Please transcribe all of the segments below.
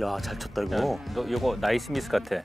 야, 잘 쳤다 야, 이거. 너 이거 nice 미스 같아.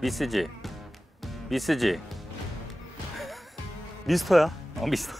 미스지? 미스지? 미스터야. 어 미스.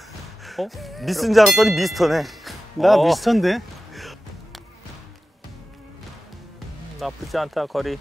미스인 줄 알았더니 미스터네. 나 어. 미스터인데? 나쁘지 않다 거리.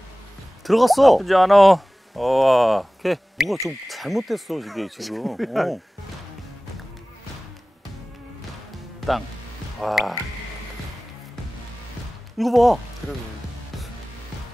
들어갔어. 나쁘지 않아. 어. 오케이. 뭐가 좀 잘못됐어 이게 지금. 어. 땅. 와. 이거 봐. 그러네.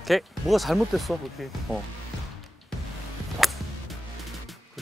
오케이. 뭐가 잘못됐어. 오케이.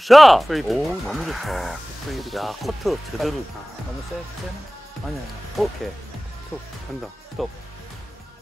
샷. fade. 오 너무 좋다. fade. 야 커트 제대로. 너무 세? 세나? 아니야. 오케이. 톡 간다.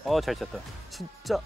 어잘 쳤다. 진짜.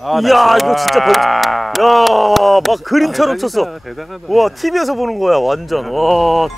아, 이야, nice. 이거 진짜 벌- 아. 야막 그림처럼 대단하다, 쳤어. 대단하다. 와 TV에서 보는 거야 완전. 와.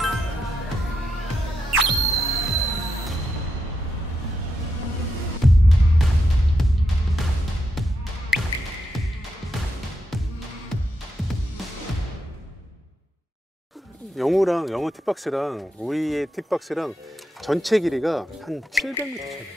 영우랑 영우 팁박스랑 우리의 팁박스랑 전체 길이가 한 700m 차이.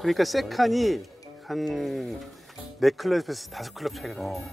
그러니까 세칸이 한네 클럽에서 다섯 클럽 차이가 나. 어.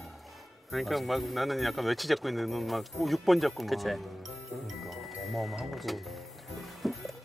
그러니까 막 나는 약간 외치 잡고 있는 넌막 6번 잡고 막. 그치. 그러니까 어마어마한 거지.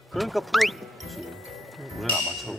그러니까 프로지. 우리는 아마추어.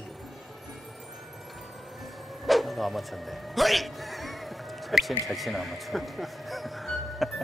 나도 아마추어인데. 잘 치는 잘 치는 아마추어.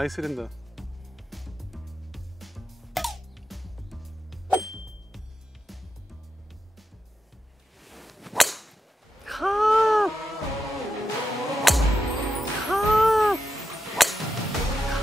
나이스.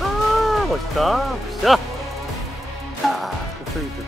아 멋있다. 샷. 페이드.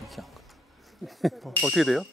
이렇게 안 가. 어떻게 돼요?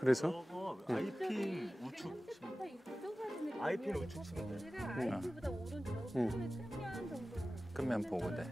그래서 저거 아이핀 우측 아이핀 우측 치면 돼. 오른쪽 정도 끝면 보고 돼.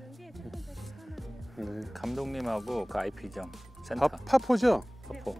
편하게 네. 감독님하고 그 IP점 센터 파, 파포죠? 퍼포.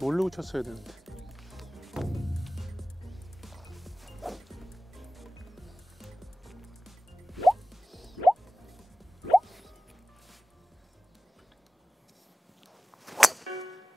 모르고 쳤어야 되는데.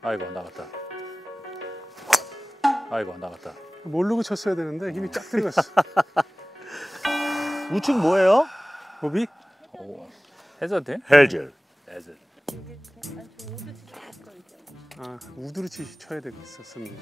아이고 나갔다. 아이고 나갔다. 모르고 쳤어야 되는데 힘이 쫙 들어갔어. 우측 뭐예요? 호비? 오. 해서 돼? 헬젤. 해서. 아니 저 오드 치실 거 이제 아 우드로 치 쳐야 되겠었었는데.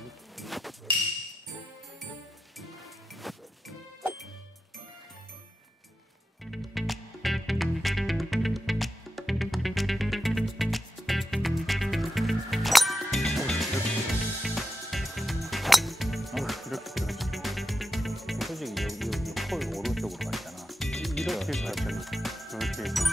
이렇게 해서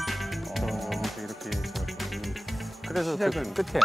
어. 여기서 이렇게 해서 그래서 시작은- 그 끝에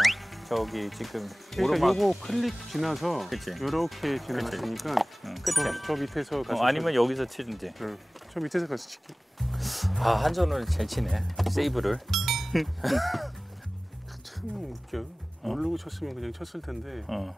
저기 지금 그러니까 오르막 요거 클릭 지나서 그치. 이렇게 지나갔으니까 응, 저, 끝에. 저 밑에서 가서 어, 아니면 여기서 치든지. 저, 저 밑에서 가서 치기 아 한전을 잘 치네. 세이브를. 참 웃겨 모르고 쳤으면 그냥 쳤을 텐데 어.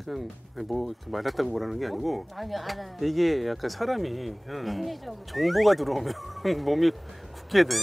그냥 뭐 이렇게 말았다고 뭐라는 게 아니고 아니 알아요 이게 약간 사람이 그냥 심리적으로 정보가 들어오면 몸이 굳게 돼.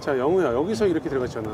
자 영우야 여기서 이렇게 들어갔잖아.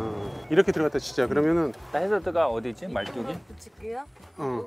이렇게 들어갔다 치자. 그러면은 해저드가 어디지? 말뚝이? 붙일게요 어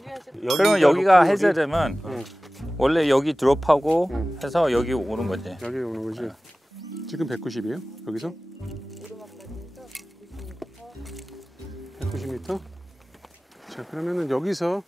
그러면 여기가 여기- 해저드면 응. 원래 여기 드롭하고 응. 해서 여기 오는 거지. 여기 오는 거지. 지금 190이에요? 여기서? 190m? 자 그러면은 여기서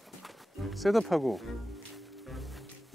setup하고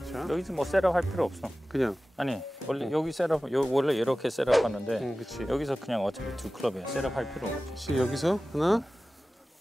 자 여기서 뭐 setup 할 필요 없어. 그냥 아니 원래 여기 setup 여, 원래 이렇게 setup 하는데 응 그치. 여기서 그냥 어차피 두 클럽이야. setup 할 필요 없지. 그치 여기서 하나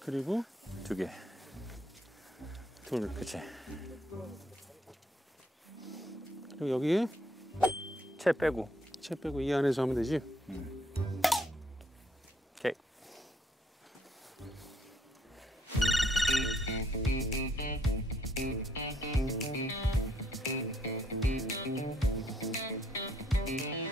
그리고 두 개. 둘 그치. 그리고 여기에 채 빼고. 채 빼고 이 안에서 하면 되지. 오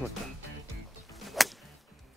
죽었다.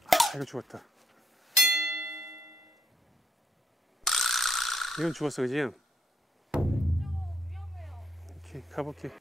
아 이거 죽었다. 이건 죽었어 그지? 오케이 가볼게.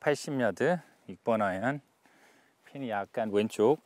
180야드 6번 아이언 핀이 약간 왼쪽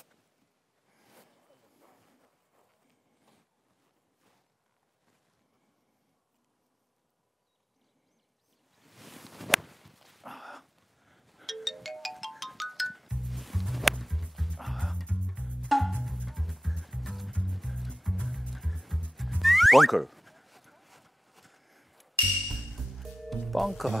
벙커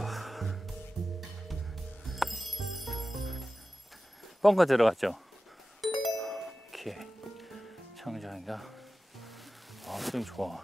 벙커 들어갔죠? 오케이. 청정이가 아 스윙 좋아.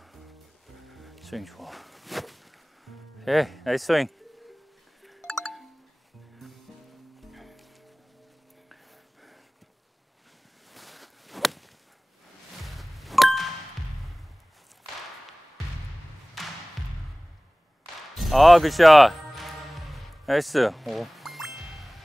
스윙 좋아. 예 나이스 스윙 아 good shot nice 오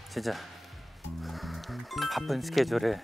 진짜 바쁜 스케줄에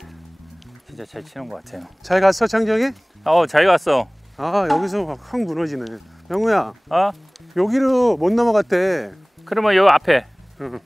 진짜 잘 치는 것 같아요 잘 갔어 창정이? 어 잘 갔어 아 여기서 확 무너지네. 영우야 어 여기로 못 넘어갔대. 그러면 요 앞에 응.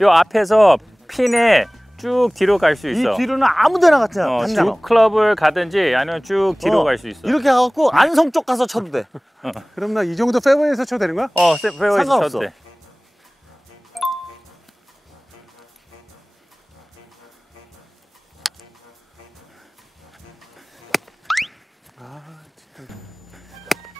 요 앞에서 핀에 쭉 뒤로 갈수이 있어 뒤로는 아무데나 갔잖아. 어. 쭉 클럽을 가든지 아니면 쭉 뒤로 어, 갈수 있어 이렇게 가갖고 안성 쪽 가서 쳐도 돼. 그럼 나 이 정도 페어웨이에서 쳐도 되는 거야? 어 세- 페어웨이 상관없어. 쳐도 돼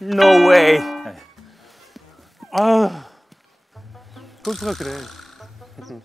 No way. 아 골프가 그래.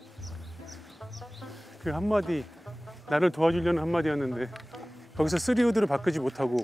그 한마디 나를 도와주려는 한마디였는데 거기서 three wood를 바꾸지 못하고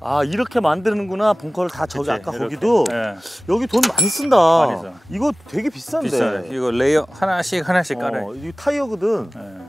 아 이렇게 만드는구나 벙커를 다 저기 그치, 아까 이렇게. 거기도 예, 여기 돈 많이 쓴다. 많이 써. 이거 되게 비싼데. 비싸네 이거 layer 하나씩 하나씩 깔아 어, 이거 타이어거든. 예.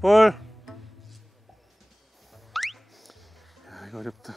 볼. 야, 이거 어렵다.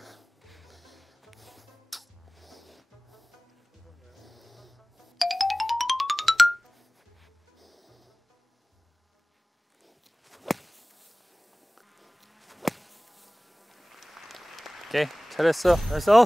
오케이 잘했어 그래서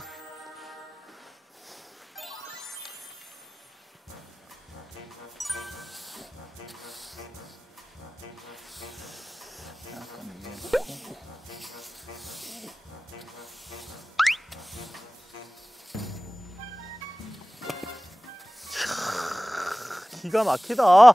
기가 막히다.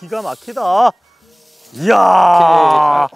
기가 막히다. 이야.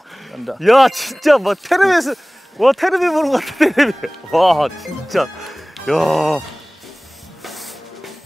간다 야 진짜 뭐 테레비에서 와 테레비 보는 것 같아 테레비 와 진짜 야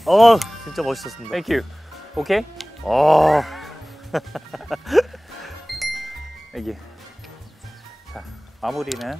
어, 진짜 멋있었습니다. thank you 오케이 아, 여기 자 마무리는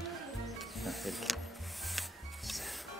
이렇게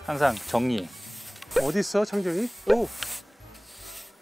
항상 정리 어디 있어, 창정이? 오.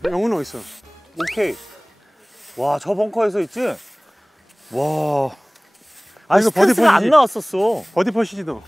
영우는 어디 있어? 오케이. 와, 저 벙커에서 있지? 와. 아, 이거 이거 버디 스탠스가 안. 나왔었어. 버디 퍼트지 너.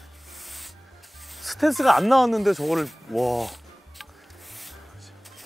스탠스가 안 나왔는데 저거를 와.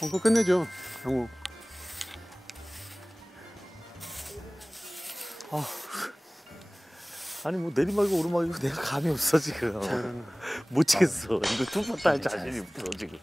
벙커 끝내줘, 영우. 아니 뭐 내리막이고 오르막이고 내가 감이 없어 지금. 못 치겠어. 이거 two putt 할 자신이 없어 지금.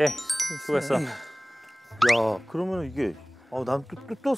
오케이 수고했어 야, 그러면 이게 어, 난또 또 또,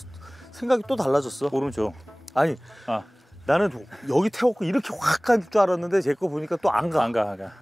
생각이 또 달라졌어. 오른쪽 아니, 아. 나는 여기 태웠고 이렇게 확 갈 줄 알았는데 제 거 보니까 또 안 가. 안 가, 안 가.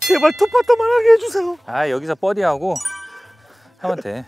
제발 투파터만 하게 해주세요. 아 여기서 버디하고 하면 돼.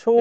초.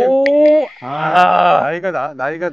아, 나이가 나, 나이가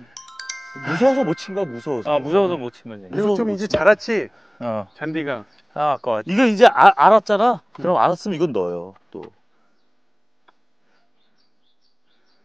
무서워서 못 친 거야 무서워서. 아 무서워서 못 치면 돼. 이거 좀 이제 자랐지 어. 잔디가 아 아까워. 이거 이제 아, 알았잖아. 그럼 알았으면 이건 넣어요. 또.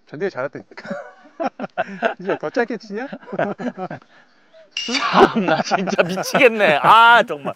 잔디가 자랐다니까 이제 더 짧게 치냐? 나 진짜 미치겠네. 아 정말.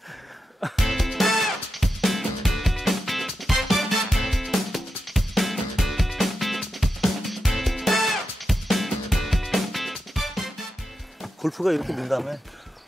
골프가 이렇게 민감해?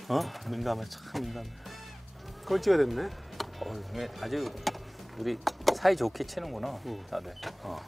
어? 민감해. 참 민감해. 꼴찌가 됐네 어, 근데 아주 우리 사이 좋게 치는구나. 응. 다들. 야,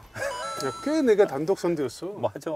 꽤 내가 단독 선두였어 맞아.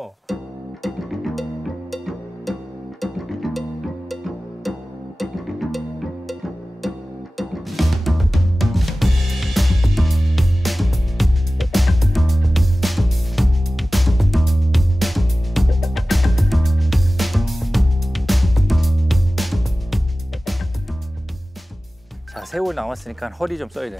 자, 세월 남았으니까 허리 좀 써야 돼.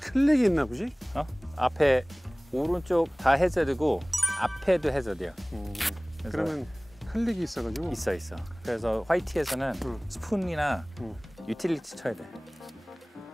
creek이 있나 보지? 어? 앞에 오른쪽 다 해저드고 앞에도 해저드야. 그래서 그러면 creek이 있어가지고 있어 있어. 그래서 white에서는 응. 스푼이나 응. utility 쳐야 돼.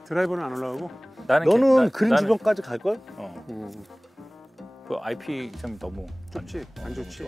드라이버는 안 올라오고 나는 너는 게- 나- 그린 나는- 주변까지 갈 걸? 어, 음, 그 IP 좀 너무 좋지 어, 안 너무 좋지.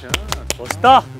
굿샷 멋있다.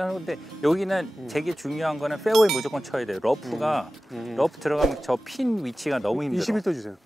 아 island 근데 여기는 되게 중요한 거는 페어웨이 무조건 쳐야 돼. 러프가 음. 러프 들어가면 저 핀 위치가 너무 힘들어. 21도 주세요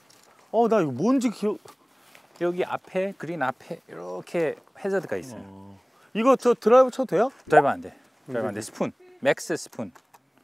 어 나 이거 뭔지 기억. 여기 앞에 그린 앞에 이렇게 해저드가 있어요. 이거 저 드라이브 쳐도 돼요? 드라이브 안 돼. 드라이브 안 돼. 스푼. max 스푼.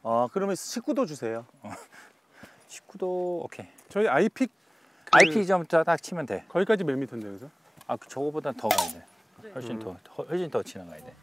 아 그러면 19도 주세요. 19도 오케이. 저희 IP 그 IP 점부터 딱 치면 돼. 거기까지 몇 미터인데 여기서? 아, 그 저거보다 더 가야 돼. 훨씬 더, 더- 훨씬 더 지나가야 돼.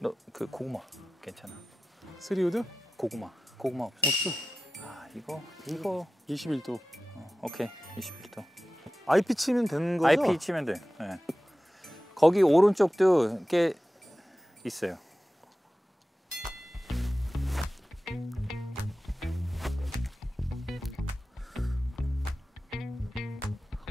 너 그 고구마 괜찮아. three wood? 고구마, 고구마 없어? 없어 아, 이거, 이거, 21도 어, 오케이, 21도. IP 치면 되는 거죠? IP 치면 돼. 예. 거기 오른쪽도 꽤 있어요.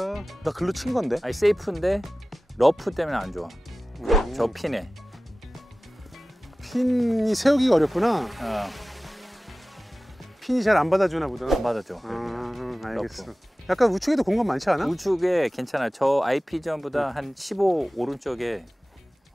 거기가 나 글로 친 건데. 아니 세이프인데 러프 때문에 안 좋아. 음, 저 핀에. 핀이 세우기가 어렵구나 어, 핀이 잘 안 받아주나 보다 안 받아줘. 아, 알겠어 약간 우측에도 공간 많지 않아? 우측에 괜찮아. 저 IP 점보다 한15 오른쪽에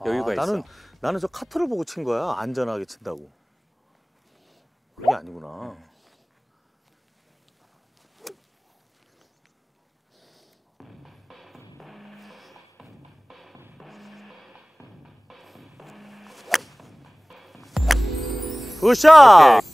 여유가 아, 있어. 나는 나는 저 카트를 보고 친 거야. 안전하게 친다고. 그게 아니구나. good shot!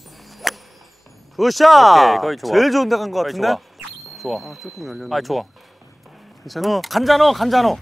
good shot! 오케이, 거의 좋아. 제일 좋은 데간거 거의 같은데? 좋아. 좋아. 아 조금 열렸네 아 좋아. 괜찮아? 어, 간자노, 간자노.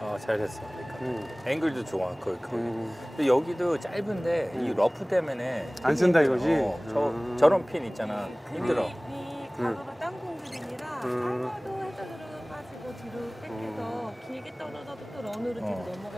어 잘했어. 그러니까. 음, 앵글도 좋아. 거기 거기. 음. 근데 여기도 짧은데 이 음. 러프 때문에 안 선다. 이거지? 어, 저 음. 저런 핀 있잖아. 힘들어. 이 가로가 땅콩그린이라 음. 한번도 해저드로 빠지고 뒤로 땡겨서 길게 떨어져도 또 run으로 뒤로 어. 넘어갈 수가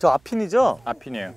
저 아핀이죠? 아핀이에요.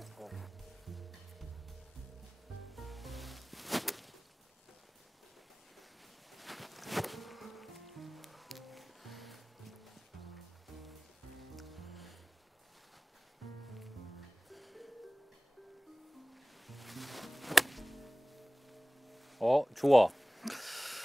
어, 좋아.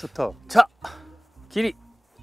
좋다. 자, 길이.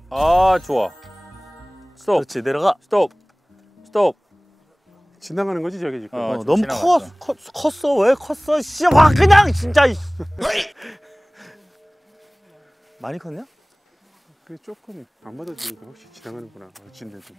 아, 좋아. 스톱. 그렇지, 내려가. 스톱. 스톱. 지나가는 거지 저게 지금. 어, 너무 커. 커, 컸어 왜 컸어? 씨, 와 그냥 진짜. 이. 많이 컸냐? 그게 조금 안 받아주니까 혹시 지나가는구나. 어찌인데도.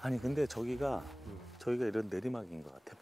아니 근데 저기가 저기가 이런 내리막인 것 같아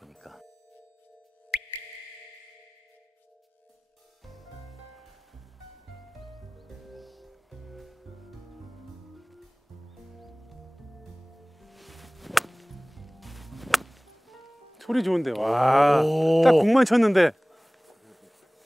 소리 좋은데. 와. 오. 딱 공만 쳤는데.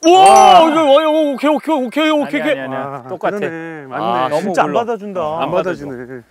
와 이거 와 이거 오케이 오케이 오케이 오케이 아니, 오케이. 아니, 아니. 아, 똑같아. 그러네. 맞네. 아 너무 진짜 안. 받아준다. 안. 받아주네.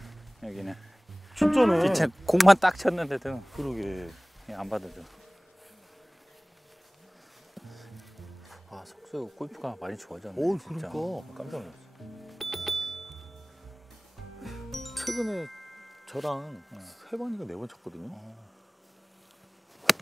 여기는. 진짜네. 진짜 공만 딱 쳤는데도 그러게. 안 받아줘. 아 석수 골프가 많이 좋아졌네. 오, 진짜. 그러니까. 깜짝 놀랐어. 최근에 저랑 세 번인가 네 번 쳤거든요.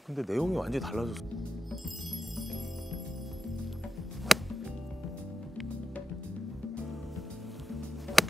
근데 내용이 완전히 달라졌어.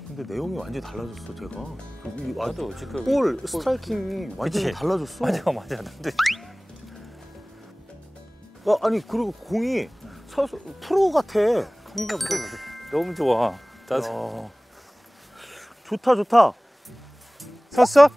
근데 내용이 완전히 달라졌어 제가. 이 와- 나도 지금 볼 스트라이킹이 완전히 그치? 달라졌어. 맞아 맞아. 나도 어, 아니 그리고 공이 서서 프로 같아. 너무 좋아. 나도. 야. 좋다 좋다. 섰어?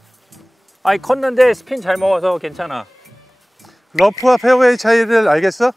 아니 컸는데 스핀 잘 먹어서 괜찮아. 러프와 페어웨이 차이를 알겠어?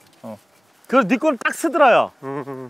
그래 네건딱 쓰더라야. 음.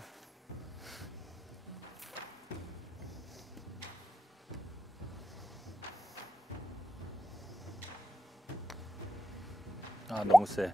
아 너무 세.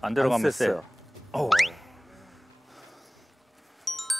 안 들어가면 세. 셌어요. 어.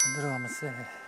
안 들어가면 세.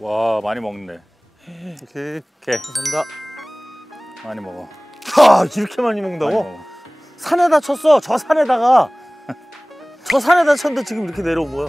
와 많이 먹네. 오케이. 오케이 감사합니다. 많이 먹어. 하 이렇게 많이 많이 먹는다고? 먹어. 산에다 쳤어. 저 산에다가 저 산에다 쳤는데 지금 이렇게 내려온 거야.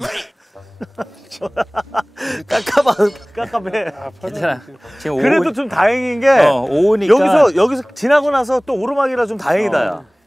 깜깜하 깜깜해. 아, 괜찮아. 지금 그래도 좀 다행인 게 어, 오후니까 여기서 여기서 지나고 나서 또 오르막이라 좀 다행이다. 야. 어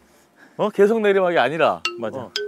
계속 내리막이 아니라. 맞아. 어.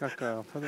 깝깝하다.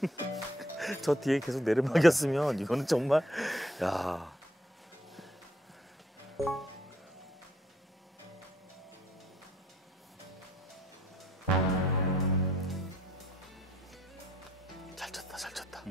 저 뒤에 계속 내리막이었으면 이거는 정말 야.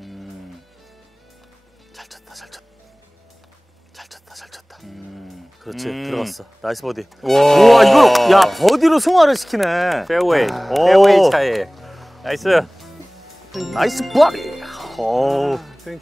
음, 잘 쳤다 잘 쳤다 잘 쳤다 잘 쳤다 음. 그렇지 음. 들어갔어 nice 버디 우와, 우와 이걸 야 버디로 승화를 시키네 페어웨이, 오. 페어웨이 차이. nice, nice 버디 오 thank you.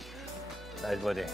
nice 버디.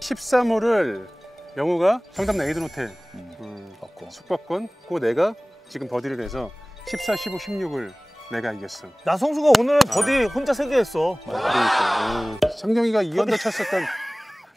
십삼 호를 영우가 정답 에이든 호텔 음, 음. 숙박권 그거 내가 지금 버디를 해서 14, 15, 16을 내가 이겼어. 나 성수가 오늘 버디 혼자 세개 했어 그러니까 오. 성경이가 2언더 쳤었던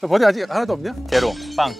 너 버디 아직 하나도 없냐? 제로, 빵.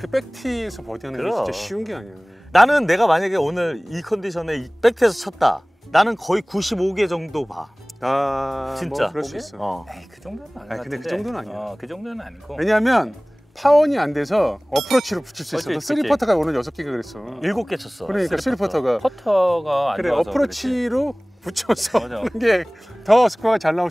그 back tee에서 버디하는 게 그럼. 진짜 쉬운 게 아니야. 나는 내가 만약에 오늘 이 컨디션에 이 back tee에서 쳤다 나는 거의 95개 정도 봐 아, 진짜. 뭐 그럴 수? 있어. 어. 에이, 그 정도는 아닌 아니, 것 근데 그 같은데. 정도는 아니야. 어, 그 정도는 아니고. 왜냐하면 par on이 안 돼서 어프로치로 붙일 수 있어. three. putt가 오늘 여섯 개가 그랬어. 일곱 개 쳤어 그러니까 three putt가 퍼터가 안 그래 어프로치로 붙여서 맞아. 하는 게 더 스코어가 잘 나올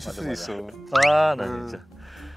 수도. 있어. 아나 음. 진짜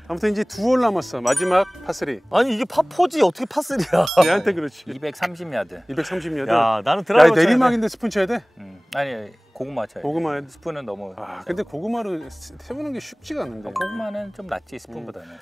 아무튼 이제 두 홀 남았어. 마지막 par three. 아니 이게 파포지 어떻게 파스리야 얘한테 그렇지. 230야드. 230야드. 야 나는 야, 드라이버 돼. 내리막인데 스푼 쳐야 돼? 음. 아니 고구마 쳐야 돼. 고구마. 스푼은 너무. 아, 근데 고구마를 세- 세우는 게 쉽지가 않은데. 어, 고구마는 좀 낫지 스푼보다는. 아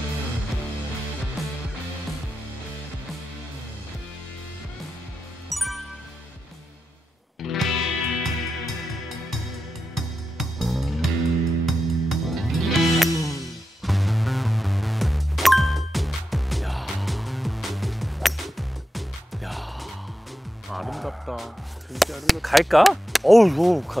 갈까? 어우, 요. 가...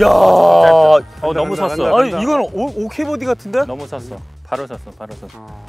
야, 어 간다, 너무 간다, 섰어. 간다. 아니 이건 오, 오케이 보디 같은데? 너무 섰어. 바로 섰어. 바로 섰어. 아,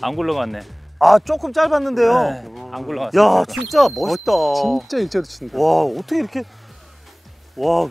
안 굴러갔네. 아, 조금 짧았는데요. 네, 안 굴러갔어. 야, 진짜 멋있다. 진짜 일자로 친다. 와, 어떻게 이렇게 와,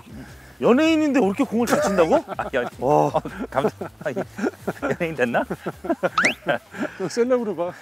연예인인데 왜 이렇게 공을 잘 친다고? 아, 야, 와, 감사. 연예인 됐나? 너 셀럽으로 봐.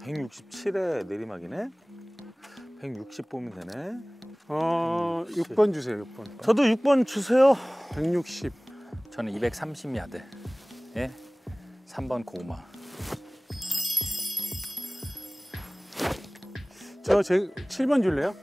167의 내리막이네. 160 보면 되네. 어, 6번 주세요. 6번. 저도 6번 주세요. 160. 저는 230 야드. 예. 3번 고마. 저 제 7번 줄래요?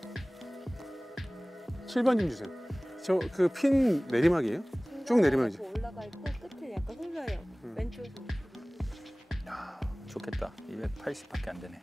7번 좀 주세요. 저 그 핀 내리막이에요? 쭉 내리막이죠. 올라가 있고 끝에 약간 흘러요. 음. 왼쪽에서. 좋겠다. 280밖에 안 되네.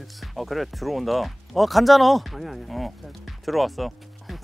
열렸어. 어 그래 들어온다. 어, 간잖아. 아니 아니야. 어. 들어왔어.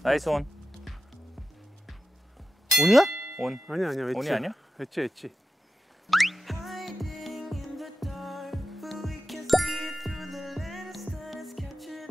nice on. 운이야? 온. 아니 아니야. 웨지. 온이 아니야? captured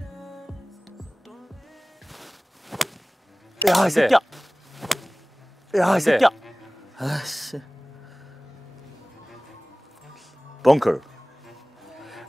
us. 야, 이 돼. 새끼야. 야, 돼. 이 새끼야. 아씨. 벙커.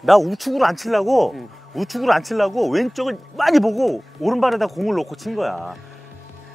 나 우측으로 안 치려고 응. 우측으로 안 치려고 왼쪽을 많이 보고 오른발에다 공을 놓고 친 거야.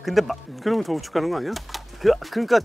근데 마, 그러면 더 우측 가는 거 아니야? 그, 그러니까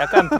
약간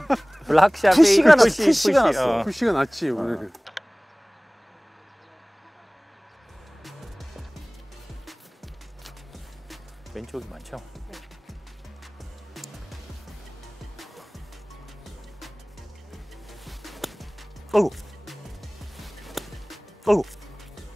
block shot push가 났어, push, push가 push. 났어. 어. push가 났지 오늘. 왼쪽이 많죠. 아이 고. 아이고.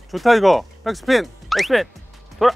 좋다 이거. 백스핀. 엑스펜 돌아.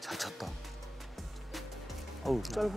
잘 쳤다. 어우, 짧아.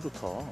너 너무 좋다. 어?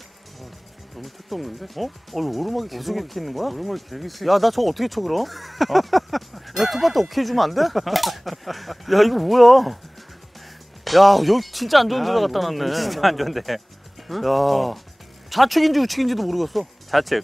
너무 택도 없는데? 어, 오르막이 계속 오르막- 이렇게 있는 거야? 오르막 되게 세. 야, 나 저거 어떻게 쳐 그럼? 어? 야, two putt 오케이 주면 안 돼? 야, 이거 뭐야? 야, 여기 진짜 안 좋은 데다 야, 갖다 이거 놨네. 진짜 안 좋은데. 야, 좌측인지 우측인지도 모르겠어. 좌측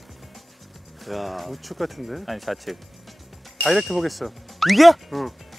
야, 우측 같은데? 아니 좌측. direct 보겠어. 이게?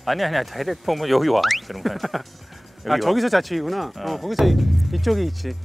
아니 아니야 direct 보면 여기 와 그러면. 여기 아 와. 저기서 좌측이구나. 어, 어. 거기서 이, 이쪽이 있지.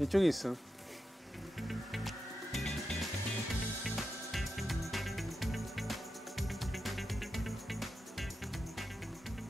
이쪽이 있어.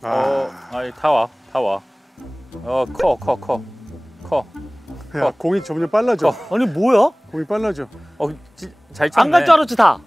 아, 어, 아니 다 와, 다 와. 어, 커, 커, 커, 커. 야, 공이 점점 빨라져. 아니 뭐야? 공이 빨라져. 어, 지, 잘 쳤네. 안갈 줄 알았지 다.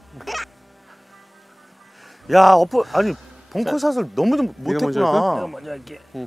야, 어퍼 아니 벙커 샷을 너무 좀? 못했구나. 먼저 할게. 이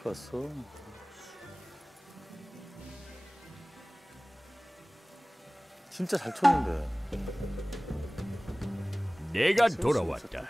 렇게 왔어. 진짜 잘 쳤는데. 내가 돌아왔다.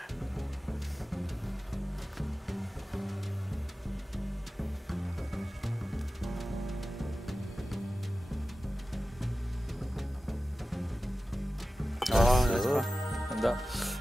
아, 나. 간다.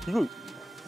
이거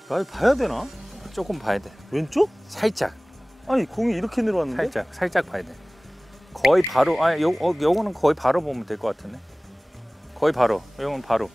나 봐야 되나? 조금 봐야 돼. 왼쪽? 살짝, 아니 공이 이렇게 내려왔는데. 살짝, 살짝 봐야 돼. 거의 바로, 아, 요, 어, 요거는 거의 바로 보면 될 것 같은데. 거의 바로. 요건 바로.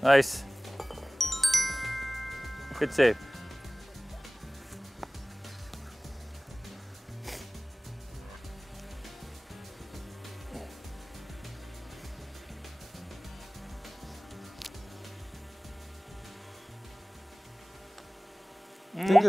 nice. 그치?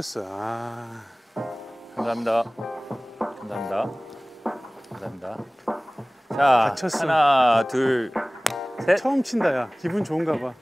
땡겼어. 아. 감사합니다. 감사합니다. 감사합니다. 자, 다쳤어. 하나, 둘, 셋. 처음 친다 야. 기분 좋은가 봐.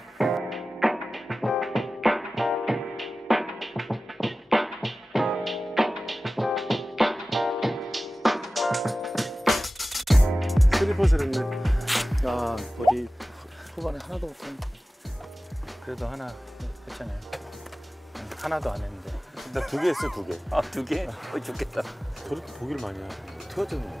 하나도 안 했는데. 나 두 개 했어 두 개. 아, 두 개? 어, 좋겠다. 저렇게 보기를 많이 하. 투어트는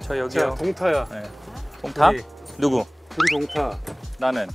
저 자, 여기요. 동타야. 네. 동타? 우리 누구? 둘이 동타. 나는.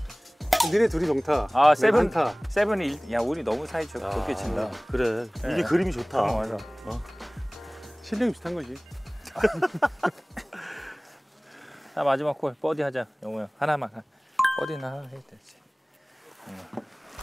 니네 둘이 동타. 아, 세븐. 한타. 세븐이 일- 야, 우리 너무 사이 좋, 좋게 친다. 그래 이게 네. 그림이 좋다. 어, 맞아. 실력이 비슷한 거지. 자, 마지막 홀. 버디 하자. 영호 형. 하나만. 하- 버디나 해야 되지.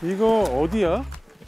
이거 어디야?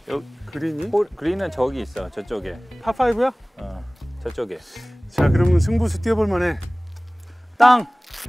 여기. 그린이? 홀, 그린은 저기 있어. 저쪽에. par 5야? 어, 저쪽에. 자, 그러면 승부수 뛰어볼 만해. 땅!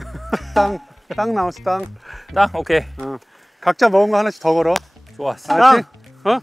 땅, 땅 나왔어, 땅. 땅! 오케이. 어. 각자 먹은 거 하나씩 더 걸어. 좋았어. 알았지? 어?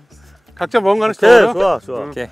각자 먹은 거 하나씩 더 오케이 걸어. 좋아 좋아. 응. 오케이.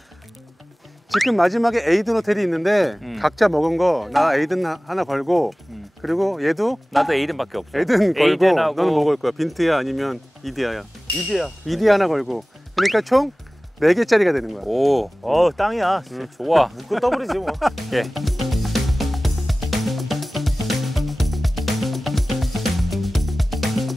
지금 마지막에 에이든 호텔이 있는데 음. 각자 먹은 거 나 에이든 하- 하나 걸고 음. 그리고 얘도 나도 에이든밖에 없어. 에이든 걸고 에이든하고- 너는 뭐 걸 거야? 빈트야 아니면 이디야야? 이제야. 이디 하나 걸고 그러니까 총 4개짜리가 되는 거야. 오, 어 땅이야. 좋아. 묶고 더블이지 뭐. 오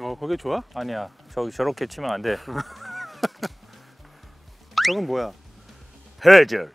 어, 거기 좋아? 아니야. 저기 저렇게 치면 안 돼. 저건 뭐야? 해저.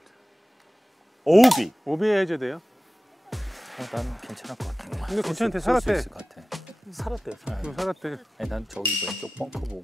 오비. 오비에 해제돼요? 어, 난 괜찮을 것 같아. 근데 괜찮대, 살았대. 있을 것 같아. 살았대. 너 살았대. 아니, 난 저기 왼쪽 벙커 보고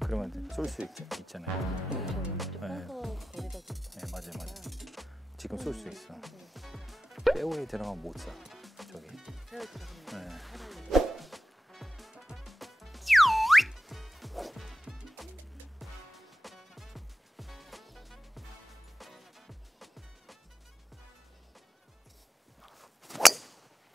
그러면 쏠 수 있잖아요. 네. 네, 맞아요, 맞아요. 지금 쏠 수 있어. 페어웨이 들어가면 못 쏴. 저기.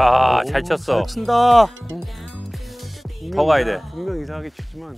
오, 잘 쳤어. 잘 친다. 분명 더 가야 돼. 분명 이상하게 치지만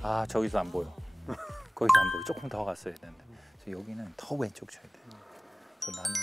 아 저기서 안 보여. 거기서 안 보여. 조금 더 갔어야 되는데. 여기는 더 왼쪽 쳐야 돼. 그래서 나는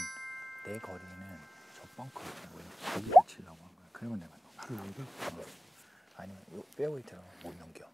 내 거리는 저 벙커 거기를 치려고 한 거야. 그러면 내가 넘어. 넘겨. 아니면 요 들어가면 못 넘겨.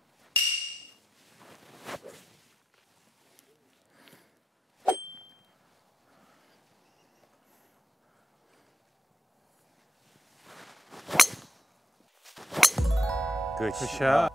good shot.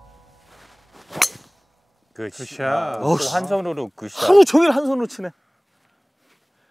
good shot. 또 한 손으로 good shot. 하루 종일 한 손으로 치네.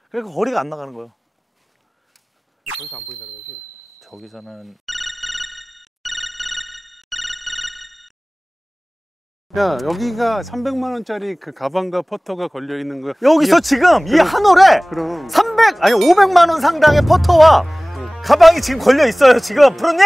그러니까 거리가 안 나가는 거예요. 저기서 안 보인다는 거지? 저기서는 야 여기가 300만 원짜리 그 가방과 퍼터가 걸려 있는 거 여기서 지금 이 한 홀에 그럼 300 아니 500만 원 상당의 퍼터와 가방이 지금 걸려 있어요. 지금 프로님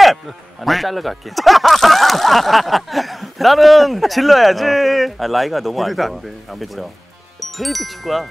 아, 나 잘라 갈게. 나는 질러야지. 아, lie가 너무 안 좋아. 안 돼. 안 그렇죠. fade 칠 거야.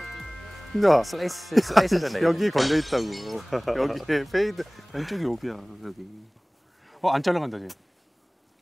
야 슬라이스 슬라이스를 내. 여기 걸려 있다고 여기에 fade 왼쪽이 오비야 여기 어안 잘라간다 쟤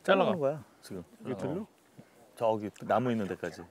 잘라가는 거야 지금. 이게 들려? 저기 나무 있는 데까지.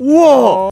우와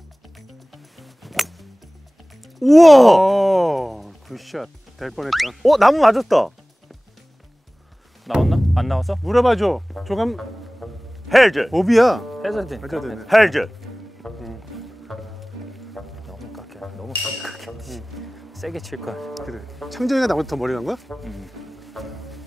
우와. 어 굿샷 될 뻔했다 어 나무 맞았다. 나왔나? 안 나왔어? 물어봐줘 조감 헬즈 오비야. 해서 되네. 헬즈 너무 깎여. 너무 크게. 세게 칠 걸. 그래. 창정이가 나보다 더 멀리 간 거야?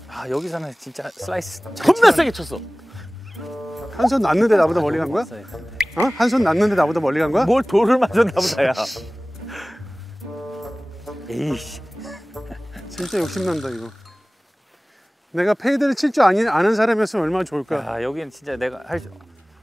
아 여기서는 진짜 슬라이스. 잘 겁나 세게 쳤어 한 손 놨는데 나보다 멀리 간 거야? 어? 한손 놨는데 나보다 멀리 간 거야? 뭘 돌을 맞았나 보다 야 에이씨 진짜 욕심난다 이거. 내가 fade를 칠 줄 아는 사람이었으면 얼마나 좋을까. 아 여기는 진짜 내가 할 수.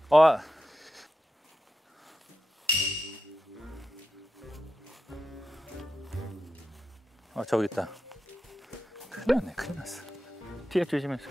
어. 아 저기 있다. 큰일 났네, 큰일 났어. 뒤에 조심해서.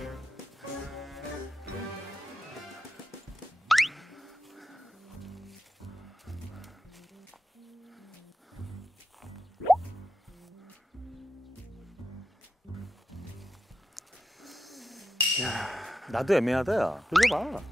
나도 애매하다 야. 돌려봐.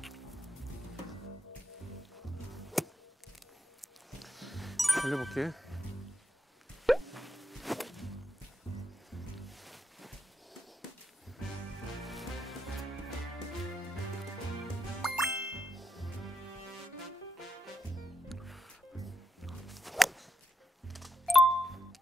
돌려볼게.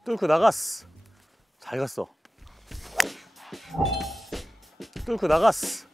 뚫고 나갔어. 잘 갔어 뚫고 나갔어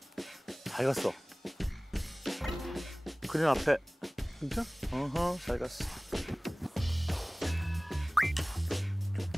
잘 갔어 그린 앞에 진짜? 어허 잘 갔어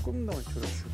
조금 더 줄었어.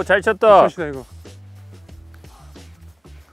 오, 잘 쳤다. 샷이다 이거.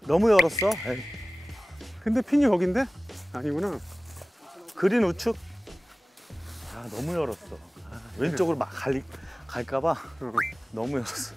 너무 열었어 에이, 근데 핀이 거긴데? 아니구나. 그린 우측 아 너무 열었어 아, 왼쪽으로 막 갈, 갈까봐 어. 너무 열었어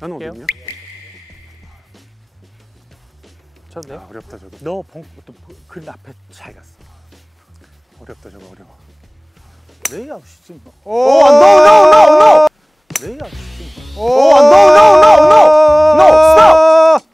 나는? 쳐도 돼요? 아, 어렵다 저거. 너 벙, 또 그린 앞에 잘 갔어 어렵다 저거 어려워. lay up이지 뭐. 오, no, no, no. lay up이지 뭐. 오, no, no, no, no. No, stop.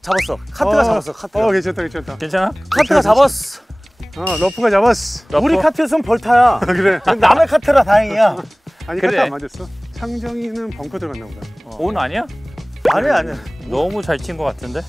잡았어 카트가 어, 잡았어 카트가 어, 괜찮다, 괜찮다. 괜찮아? 카트가 잡았어 어, 러프가 잡았어. 우리 카트였으면 벌타야 아, 그래. 남의 카트라 다행이야 아니, 그래. 카트 안 맞았어. 창정이는 벙커 들어갔나 보다. on 아니야? 아니야 아니야 너무 잘 친 것 같은데?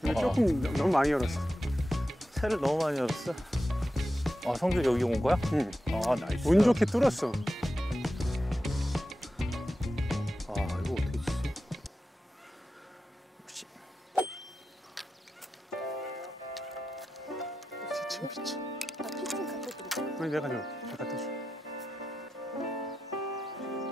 근데 어. 조금 너- 너무 많이 열었어. 새를 너무 많이 열었어 아, 성주 여기 온 거야? 응. 아, 나이스. 운 좋게 뚫었어.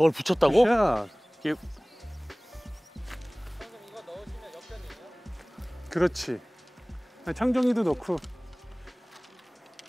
저걸 붙였다고? 샷. 이- 그렇지. 아니, 창정이도 넣고.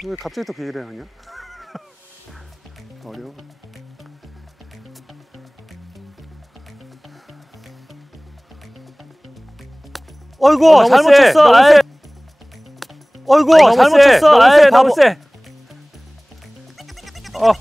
왜 갑자기 또 그 얘기를 하냐? 어려워. 어이구 어, 잘못 세, 쳤어 아이. 세. 어이구 너무 잘못 세, 쳤어 아이, 바보. 세. 어,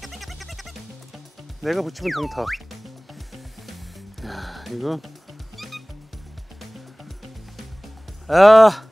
내가 붙이면 동타. 야, 이거 아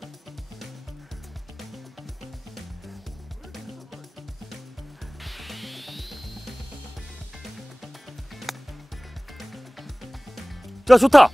자 좋다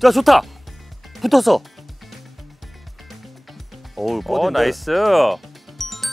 자 좋다 붙었어 어우 어. nice.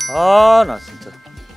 아 나 진짜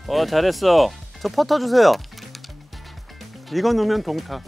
어, 잘했어. 저 퍼터 주세요 이거 넣으면 동타.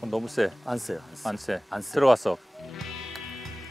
어, 너무 세. 안 세요 안 세. 안 세. 들어갔어.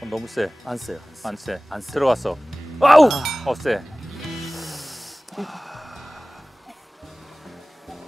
어, 너무 세. 안 세요 안 세. 안 세. 들어갔어. 아우! 어, 세.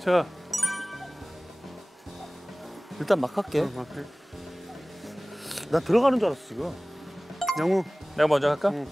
자, 일단 막 할게. 어, 막해. 나 들어가는 줄 알았어 지금. 영우. 내가 먼저 할까? 응.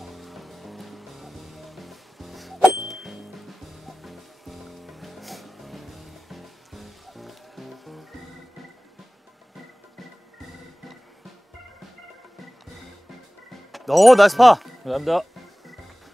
오 nice 파. 감사합니다.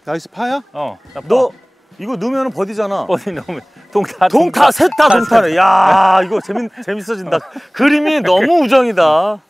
nice 파야? 어. 나 파. 너 이거 넣으면 버디잖아. 버디 넣으면. 동타 동타 셋다 동타네. 야 이거 재밌 재밌어진다. 그림이 너무 우정이다.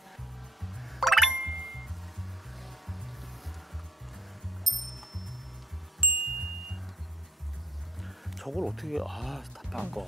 저걸 어떻게 아 답답한 거.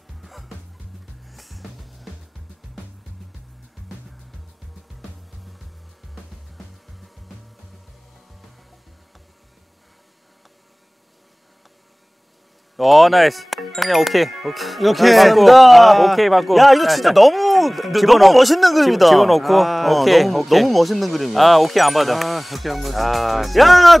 어, nice. 형님 오케이. 오케이. 이렇게 받고. 감사합니다. 아, 오케이 받고. 야 이거 진짜 너무 집어넣어. 너무 멋있는 그림이다. 집어넣고. 아, 어, 오케이. 너무, 오케이. 너무 멋있는 그림이야. 아, 오케이 안 받아. 아 이렇게 한번 아, 야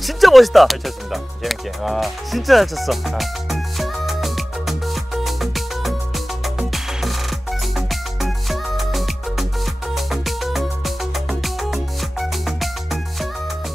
진짜 멋있다. 잘 쳤습니다. 재밌게. 아. 진짜 잘 쳤어.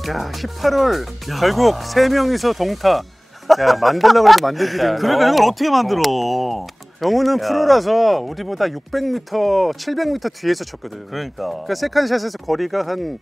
야 18월 결국 세 명이서 동타 야 만들려고 해도 만들기 힘들어 그러니까 이걸 어떻게 만들어? 영우는 야. 프로라서 우리보다 600m, 700m 뒤에서 쳤거든 그러니까. 그러니까 세컨샷에서 거리가 한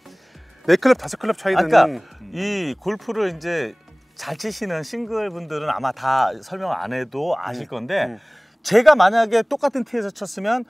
4클럽, 5클럽 차이 나는 그러니까 이 골프를 이제 잘 치시는 싱글 분들은 아마 다 설명 안 해도 아실 건데 음. 제가 만약에 똑같은 티에서 쳤으면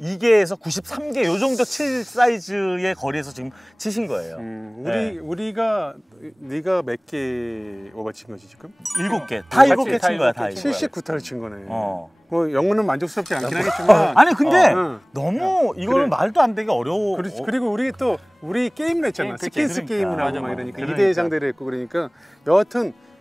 92개에서 93개 요 정도 칠 사이즈의 거리에서 지금 치신 거예요. 음, 우리 네. 우리가 네가 몇 개 오버 친 거지 지금? 일곱 개, 다 일곱 개다친 거야, 다개 일곱 개. 79타를 친 거네. 어. 뭐 영우는 만족스럽지 않긴 하겠지만 아니 근데 어. 너무 이거는 그래. 말도 안 되게 어려워. 어, 그리고 우리 또 우리 게임을 했잖아. 게임, 그치. skins 그러니까. 게임을 하고 막. 이러니까 그러니까. 2대 상대를 했고 그러니까 여하튼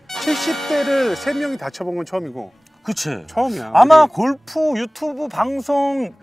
70대를 세 명이 다 쳐본 건 처음이고 그치. 처음이야. 아마 우리 골프 유튜브 방송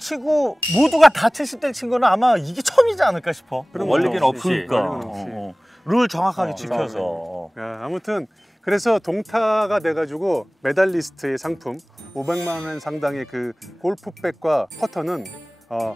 치고 모두가 다 70대 친 거는 아마 이게 처음이지 않을까 싶어. 그런 원리는 원리는 없이. 어, 어. 룰 정확하게 어, 지켜서. 야, 아무튼 그래서 동타가 돼가지고 메달리스트의 상품 500만 원 상당의 그 골프백과 퍼터는 어,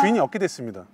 주인이 얻게 됐습니다.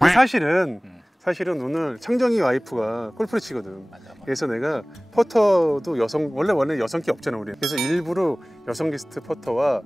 사실은 음. 사실은 오늘 창정이 와이프가 골프를 치거든. 맞아. 맞아. 그래서 내가 퍼터도 여성 원래 원래 여성 게 없잖아 우리. 그래서 일부러 여성 게스트 퍼터와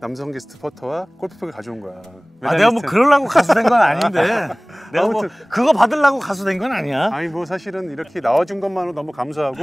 남성 게스트 퍼터와 골프백을 가져온 거야. 아 내가 뭐. 그러려고 가수 된 건 아닌데. 내가 뭐. 그거 받으려고 가수 된 건 아니야. 아니 뭐 사실은 이렇게 나와준 것만으로 너무 감사하고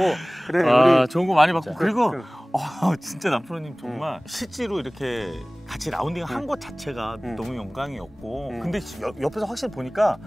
그래 아, 우리 좋은 거 많이 받고. 그리고 그- 어, 진짜 남프로님 정말 실제로 이렇게 같이 라운딩 한것 자체가 음. 너무 영광이었고 음. 근데 여- 옆에서 확실히 보니까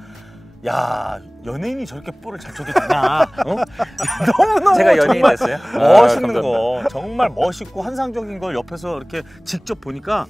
야 연예인이 저렇게 볼을 잘 쳐도 되나 어? 너무 너무 제가 연예인 됐어요? 멋있는 아, 거 정말 멋있고 환상적인 걸 옆에서 이렇게 직접 보니까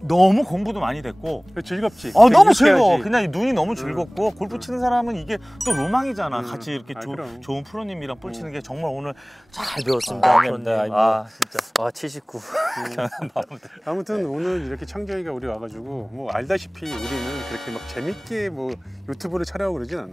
너무 공부도 많이 됐고 그 즐겁지. 어 너무 즐거워 해야지. 그냥 이 눈이 너무 즐겁고 골프 치는 사람은 이게 또 로망이잖아 음. 같이 이렇게 아, 조-. 좋은 프로님이랑 볼 치는 게 정말 오늘 잘 배웠습니다 아, 프로님. 아닙니다. 아 진짜 아, 79. 아무튼 오늘 이렇게 창정이가 우리 와가지고 뭐 알다시피 우리는 그렇게 막 재밌게 뭐 유튜브를 촬영하고 그러진 않아.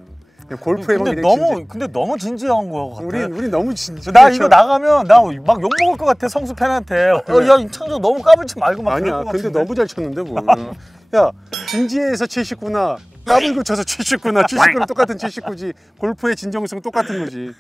그냥 골프에만 근데 너무 진지. 근데 너무 진지한 거 같아. 우리 우리 너무 진지. 나 이거 나가면 나 막 욕 먹을 것 같아 성수 팬한테. 어야 임창정 너무 까불지 말고 막 아니야. 근데 같은데. 너무 잘 쳤는데 뭐. 야 진지해서 79나 까불고 쳐서 79나 79는 똑같은 79지. 골프의 진정성 똑같은 거지.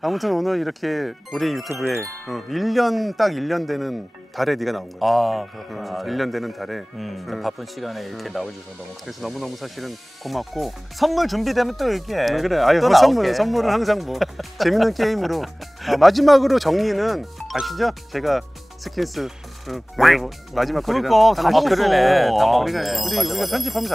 아무튼 오늘 이렇게 우리 유튜브에 어, 1년 딱 1년 되는 달에 네가 나온 거야. 아 어, 그렇구나. 1년 되는 달에. 음. 음. 바쁜 시간에 이렇게 나와주셔서 너무 감사합니다. 그래서 너무너무 사실은 고맙고 선물 준비되면 또 얘기해. 네, 그래. 아유, 또뭐 선물. 선물은 항상 뭐 재밌는 게임으로. 아, 마지막으로 정리는 아시죠? 제가 skins 응, 네, 뭐, 마지막 거리랑 그러니까 다. 먹었어. 그러네. 다 아. 우리가 어, 우리 맞아, 우리가 맞아. 편집하면서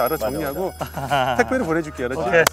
알아 맞아, 정리하고 택배로 보내줄게 알았지? 오케이.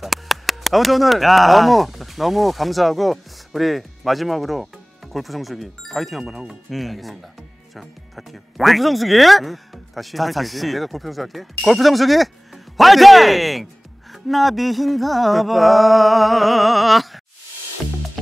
아무튼 오늘 야. 너무 너무 감사하고 우리 마지막으로 골프 성수기 파이팅 한번 하고 음. 알겠습니다. 자 갈게요. 골프 성수기 응? 다시 자? 다시. 내가 골프 성수 할게. 골프 성수기 화이팅! 화이팅! 나비인가 봐.